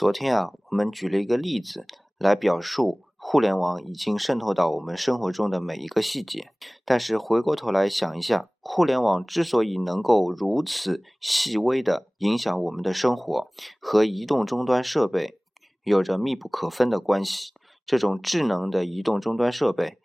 昨天啊，我们举了一个例子来表述互联网已经渗透到我们生活中的每一个细节。但是回过头来想一下，互联网之所以能够如此细微的影响我们的生活，和移动终端设备有着密不可分的关系。这种智能的移动终端设备，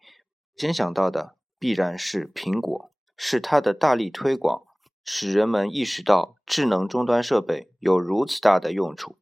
先想到的必然是苹果，是它的大力推广，使人们意识到智能终端设备有如此大的用处。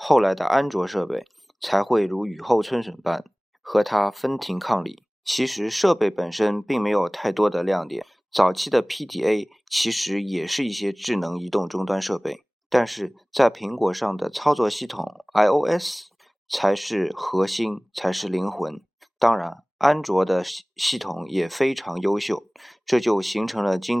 后来的安卓设备才会如雨后春笋般和它分庭抗礼。其实设备本身并没有太多的亮点。早期的 PDA 其实也是一些智能移动终端设备，但是在苹果上的操作系统 iOS 才是核心，才是灵魂。当然，安卓的系统也非常优秀，这就形成了今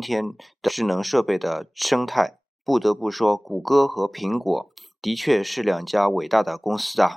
天的智能设备的生态。不得不说，谷歌和苹果。的确是两家伟大的公司啊。